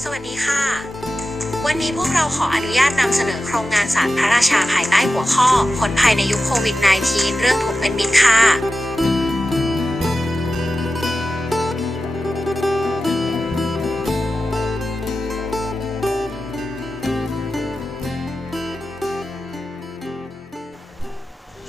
สวัสดีค่ะ วันนี้พวกเราขออนุญาตนำเสนอโครงงานสารพระราชาภายใต้หัวข้อ ผลภัยในยุคโควิด -19 เรื่องถุงเป็นมิตรค่ะ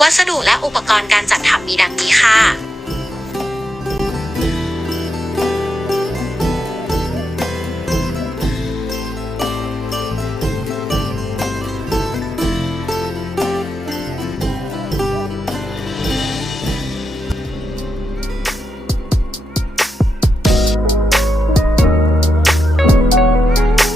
วัสดุและอุปกรณ์การจัดทำมีดังนี้ค่ะ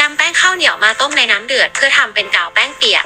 นำแป้งข้าวเหนียวมาต้มในน้ำเดือด เพื่อทำเป็นกาวแป้งเปียก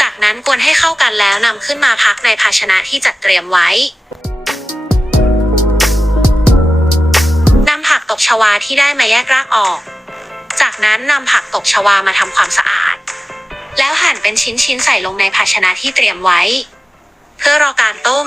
จากนั้นกวนให้เข้ากันแล้วนำขึ้นมาพักในภาชนะที่จัดเตรียมไว้นำผักตบชวาที่ได้มาแยกรากออก จากนั้นนำผักตบชวามาทำความสะอาด แล้วหั่นเป็นชิ้นๆใส่ลงในภาชนะที่เตรียมไว้ เพื่อรอการต้ม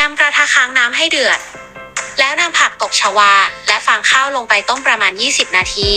นำกระทะค้างน้ำให้เดือด แล้วนำผักตบชวาและ ฟางข้าวลงไปต้มประมาณ 20 นาที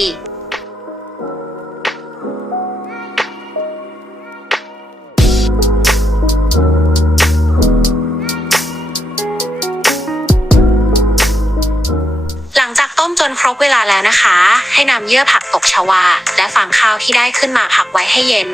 หลังจากต้มจนครบเวลาแล้วนะคะ ให้นำเยื่อผักตบชวา และฟางข้าวที่ได้ขึ้นมาพักไว้ให้เย็น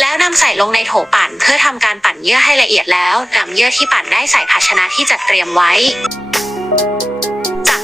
แล้วนำใส่ลงในโถปั่นเพื่อทำการปั่นเยื่อให้ละเอียดแล้วนำเยื่อที่ปั่นได้ใส่ภาชนะที่จัดเตรียมไว้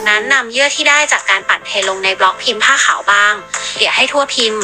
นั้นนำเยื่อที่ได้จากการปั่นเทลงในบล็อกพิมพ์ผ้าขาวบาง เกลี่ยให้ทั่วพิมพ์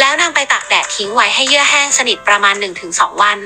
แล้วนำไปตากแดดทิ้งไว้ให้เยื่อแห้งสนิทประมาณ 1-2 วัน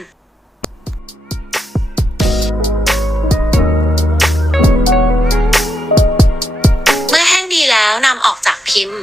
เมื่อแห้งดีแล้วนำออกจากพิมพ์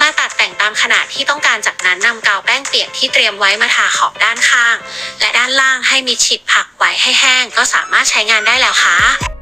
มาตัดแต่งตามขนาดที่ต้องการจากนั้นนำกาวแป้งเปียกที่เตรียมไว้มาทาขอบด้านข้าง และด้านล่างให้มิดชิดผักไว้ให้แห้งก็สามารถใช้งานได้แล้วค่ะ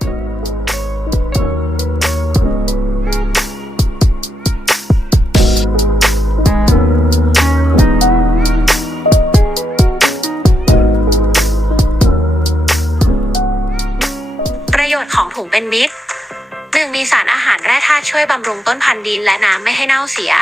ถุงเป็นมิตรหนึ่งมีสารอาหารแร่ธาตุช่วยบำรุงต้นพันธุ์ดินและน้ำไม่ให้เน่าเสีย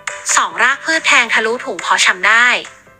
2. รากพืชแทงทะลุถุงพอชำได้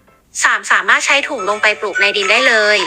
3. สามารถใช้ถุงลงไปปลูกในดินได้เลย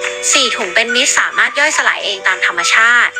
4. ถุงเป็นมิตรสามารถย่อยสลายเองตามธรรมชาติ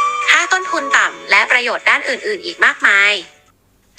5. ต้นทุนต่ำและประโยชน์ด้านอื่น ๆ อีกมากมาย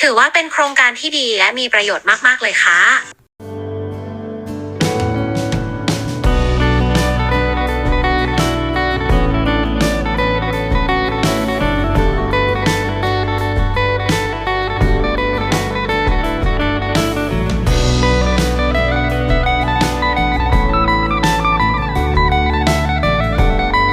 ถือว่าเป็นโครงการที่ดีและมีประโยชน์มาก ๆ เลยค่ะ